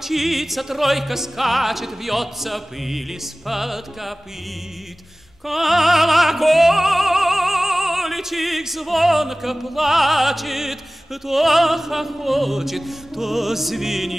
мчится, тройка скачет, вьется пыль из-под копыт. Колокольчик звонко плачет, то хохочет, то звенит.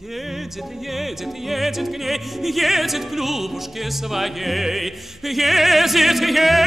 Едет, едет, едет к ней, едет к Любушке своей. Едет, едет,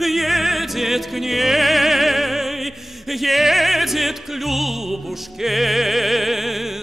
едет к ней, едет к Любушке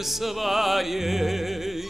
своей.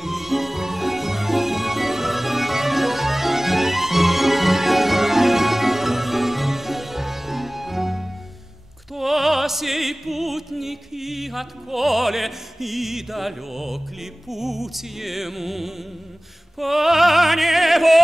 Кто сей путник и отколе, и далек ли путь ему? По неволе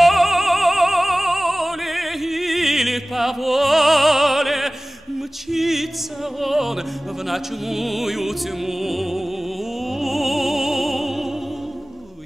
или по воле мчится он в ночную тьму.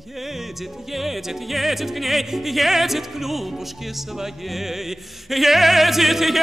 Едет, едет, едет к ней, едет к Любушке своей. Едет, едет,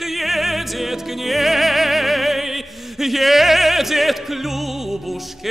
едет к ней, едет к Любушке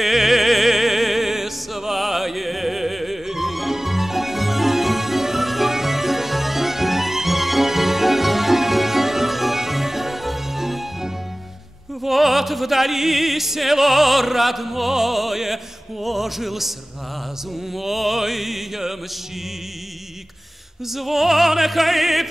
Вот вдали село родное, Ожил сразу мой ямщик. Звонкой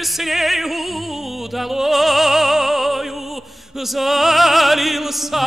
песней удалою Залился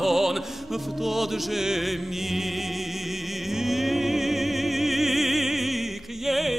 он в тот же миг.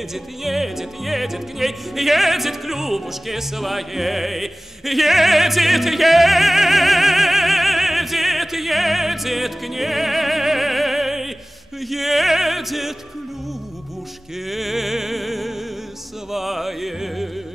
Едет, едет, едет к ней, едет к Любушке своей. Едет, едет, едет к ней, едет к Любушке своей.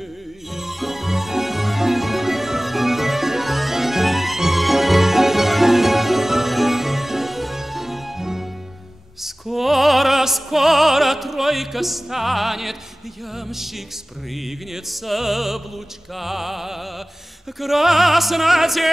Тройка станет, Ямщик спрыгнет с облучка. Красная девка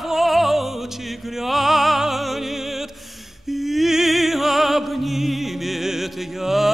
в очи глянет И обнимет ямщика.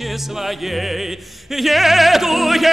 Любушке своей. Еду, еду,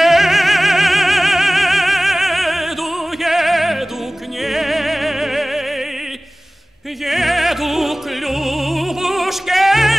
еду к ней, еду к Любушке